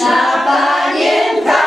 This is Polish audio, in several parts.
śliczna panienka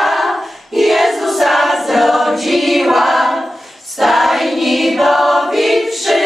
Jezusa zrodziła. Stajni powiwszy,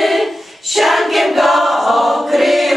siankiem go okryła.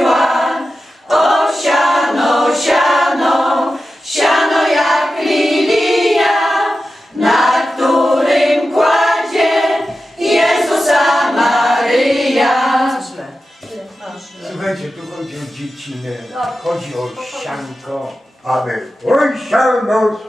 Słuchajcie, tu chodzi o dziecinę, chodzi o sianko, aby oj siano,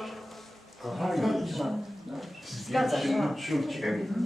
kochani, z wielkim uczuciem.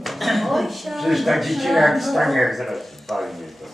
Przecież ta dziecina jak stanie, jak zaraz walnie to.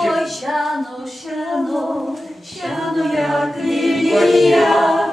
Oj, siano, siano, siano jak lilia,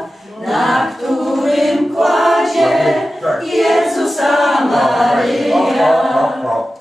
na którym kładzie Tak. Jezusa Maryja. O, o, o. Oce,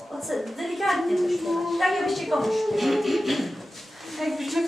delikatnie też śpiewać. Tak jakbyście komuś.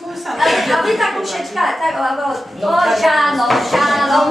Kołysali. A, a wy taką sieczkę, tak, o, o, o siano, siano.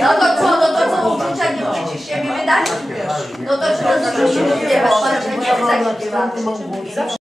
No to co, no to co, uczucia nie musicie siebie wydać? No to trzeba zacząć śpiewać, patrzcie, jak tak śpiewa.